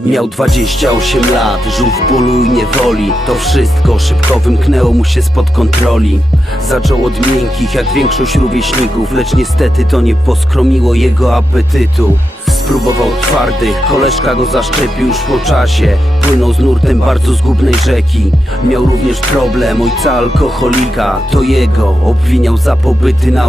Miał 28 lat, żył w bólu i niewoli. To wszystko szybko wymknęło mu się spod kontroli. Zaczął od miękkich jak większość rówieśników Lecz niestety to nie poskromiło jego apetytu. Spróbował twardych, koleżka go zaszczepił już po czasie. Płynął z nurtem bardzo zgubnej rzeki. Miał również problem ojca alkoholika. To jego obwiniał za pobyty na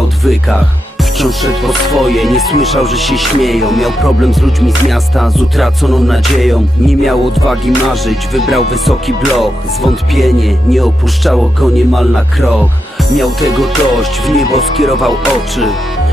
odwykach Wciąż szedł po swoje, nie słyszał, że się śmieją. Miał problem z ludźmi z miasta, z utraconą nadzieją. Nie miał odwagi marzyć, wybrał wysoki blok. Zwątpienie nie opuszczało go niemal na krok. Miał tego dość, w niebo skierował oczy.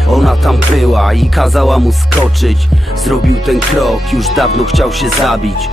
Ona tam była i kazała mu skoczyć. Zrobił ten krok, już dawno chciał się zabić.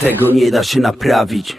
Tego nie da się naprawić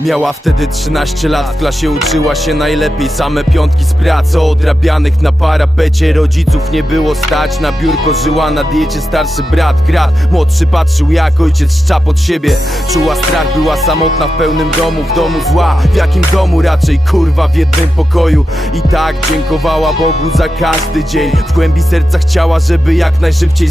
Miała wtedy 13 lat, w klasie uczyła się najlepiej. Same piątki z pracy odrabianych na parapecie. Rodziców nie było stać, na biurko żyła na diecie. Starszy brat, grat, młodszy patrzył jak ojciec szcza pod siebie. Czuła strach, była samotna w pełnym domu, w domu zła. W jakim domu? Raczej, kurwa, w jednym pokoju. I tak dziękowała Bogu za każdy dzień. W głębi serca chciała, żeby jak najszybciej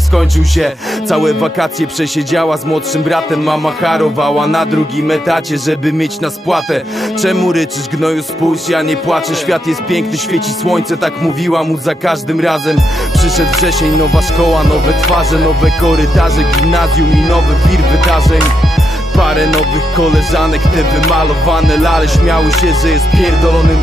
skończył się. Całe wakacje przesiedziała z młodszym bratem. Mama harowała na drugim etacie, żeby mieć na spłatę. Czemu ryczysz gnoju spójrz, ja nie płaczę. Świat jest piękny, świeci słońce, tak mówiła mu za każdym razem. Przyszedł wrzesień, nowa szkoła, nowe twarze, nowe korytarze Gimnazjum i nowy wir wydarzeń Parę nowych koleżanek, te wymalowane lale Śmiały się, że jest pierdolonym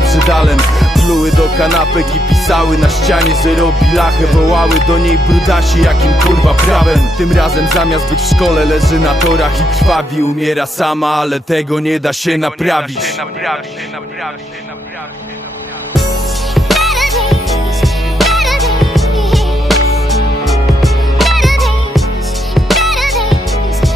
brzydalem. Pluły do kanapek i pisały na ścianie, że robi lachę Wołały do niej brudasi, jakim kurwa prawem. Tym razem zamiast być w szkole leży na torach i krwawi Umiera sama, ale tego nie da się naprawić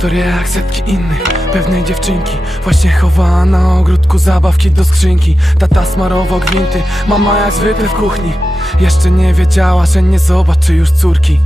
Historia jak setki innych, pewnej dziewczynki. Właśnie chowała na ogródku zabawki do skrzynki. Tata smarował gwinty, mama jak zwykle w kuchni. Jeszcze nie wiedziała, że nie zobaczy już córki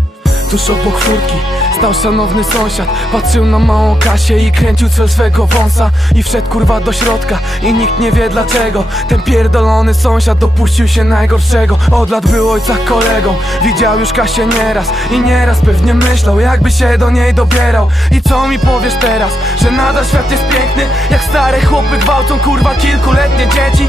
Tuż obok furki stał szanowny sąsiad. Patrzył na małą Kasię i kręcił cel swego wąsa. I wszedł kurwa do środka i nikt nie wie dlaczego. Ten pierdolony sąsiad dopuścił się najgorszego. Od lat był ojca kolegą, widział już Kasię nieraz I nieraz pewnie myślał jakby się do niej dobierał. I co mi powiesz teraz, że nadal świat jest piękny Jak stare chłopy gwałcą kurwa kilkuletnie dzieci.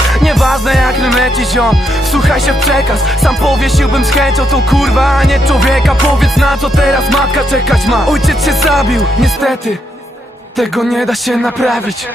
Nieważne jak leci ziom, wsłuchaj się w przekaz Sam powiesiłbym z chęcią tą kurwa, a nie człowieka. Powiedz na co teraz matka czekać ma? Ojciec się zabił, niestety. Tego nie da się naprawić